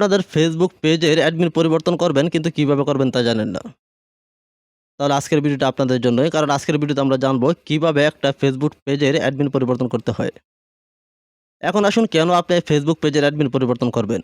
আপনাদের ফেসবুক পেজের অ্যাডমিন পরিবর্তন করবেন, কিন্তু কীভাবে করবেন তা জানেন না। তাহলে আজকের ভিডিওটা আপনাদের জন্যই, কারণ আজকের ভিডিওতে আমরা জানব কীভাবে একটা ফেসবুক পেজের অ্যাডমিন পরিবর্তন করতে হয়। এখন আসুন, কেন আপনি ফেসবুক পেজের অ্যাডমিন পরিবর্তন করবেন?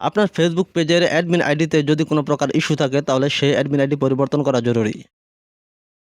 আপনার ফেসবুক পেজের অ্যাডমিন আইডিতে যদি কোনো প্রকার ইস্যু থাকে, তাহলে সেই অ্যাডমিন আইডি পরিবর্তন করা জরুরি।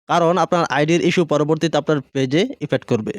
কারণ আপনার আইডির ইস্যু পরবর্তীতে আপনার পেজে ইফেক্ট করবে।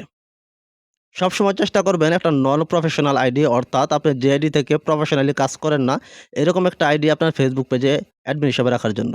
সবসময় চেষ্টা করবেন একটা নন প্রফেশনাল আইডি অর্থাৎ আপনি যে আইডি থেকে প্রফেশনালি কাজ করেন না, এরকম একটা আইডি আপনার ফেসবুক পেজে অ্যাডমিন হিসাবে রাখার জন্য।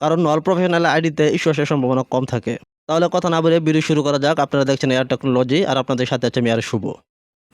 কারণ নন প্রফেশনাল আইডিতে ইস্যু আসার সম্ভাবনা কম থাকে। তাহলে কথা না বলে ভিডিও শুরু করা যাক। আপনারা দেখছেন এয়ার টেকনোলজি আর আপনাদের সাথে আছে আমি আর শুভ।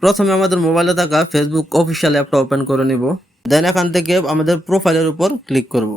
প্রথমে আমাদের মোবাইলে থাকা ফেসবুক অফিসিয়াল অ্যাপটা ওপেন করে নিব। দেন এখান থেকে আমাদের প্রোফাইলের উপর ক্লিক করব।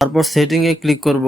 তারপর সেটিংয়ে ক্লিক করব।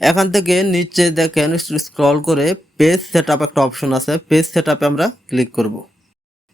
এখান থেকে নিচে দেখেন স্ক্রল করে পেজ সেট আপ একটা অপশন আছে। পেজ সেট আপে আমরা ক্লিক করব।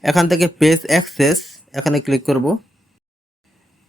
এখান থেকে পেজ অ্যাক্সেস এখানে ক্লিক করব।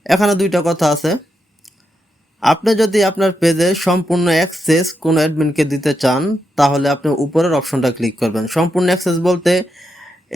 এখানে দুইটা কথা আছে। আপনি যদি আপনার পেজে সম্পূর্ণ অ্যাক্সেস কোনো অ্যাডমিনকে দিতে চান, তাহলে আপনি উপরের অপশনটা ক্লিক করবেন। সম্পূর্ণ অ্যাক্সেস বলতে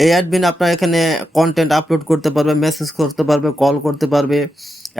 এই অ্যাডমিন আপনার এখানে কন্টেন্ট আপলোড করতে পারবে মেসেজ করতে পারবে কল করতে পারবে,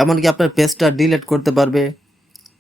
এমনকি আপনার পেজটা ডিলিট করতে পারবে।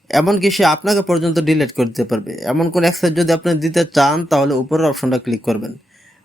এমনকি সে আপনাকে পর্যন্ত ডিলিট করে দিতে পারবে। এমন কোনো অ্যাক্সেস যদি আপনি দিতে চান, তাহলে উপরের অপশনটা ক্লিক করবেন।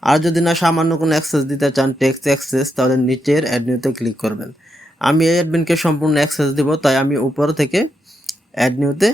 আর যদি না, সামান্য কোনো অ্যাক্সেস দিতে চান টেক্সট অ্যাক্সেস তাহলে নিচের অ্যাডমিনতে ক্লিক করবেন। আমি এই অ্যাডমিনকে সম্পূর্ণ অ্যাক্সেস দিব, তাই আমি উপর থেকে অ্যাড নিউতে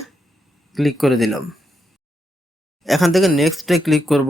ক্লিক করে দিলাম। এখান থেকে নেক্সটে ক্লিক করব।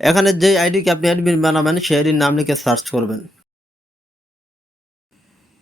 এখানে যে আইডিকে আপনি অ্যাডমিন বানাবেন, সেই আইডির নাম লিখে সার্চ করবেন।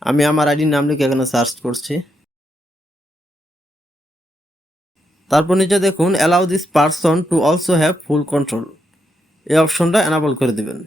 আমি আমার আইডির নাম লিখে এখানে সার্চ করছি। তারপর নিচে দেখুন allow this person to also have full control এই অপশনটা এনাবল করে দিবেন।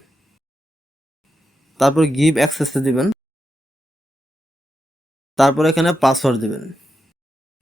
তারপর গিভ অ্যাক্সেসে দিবেন। তারপর এখানে পাসওয়ার্ড দিবেন।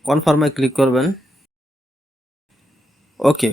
কনফার্মে ক্লিক করবেন। ওকে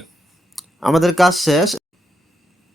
আমাদের কাজ শেষ।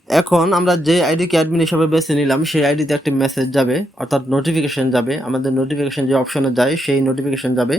এখন আমরা যে আইডিকে অ্যাডমিন হিসাবে বেছে নিলাম, সেই আইডিতে একটি মেসেজ যাবে, অর্থাৎ নোটিফিকেশন যাবে। আমাদের নোটিফিকেশন যে অপশনে যায়, সেই নোটিফিকেশন যাবে।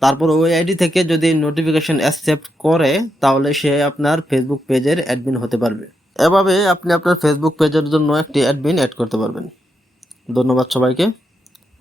তারপর ওই আইডি থেকে যদি নোটিফিকেশন অ্যাকসেপ্ট করে, তাহলে সে আপনার ফেসবুক পেজের অ্যাডমিন হতে পারবে। এভাবে আপনি আপনার ফেসবুক পেজের জন্য একটি অ্যাডমিন অ্যাড করতে পারবেন। ধন্যবাদ সবাইকে।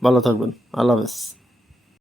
ভালো থাকবেন। আল্লাহ হাফেজ।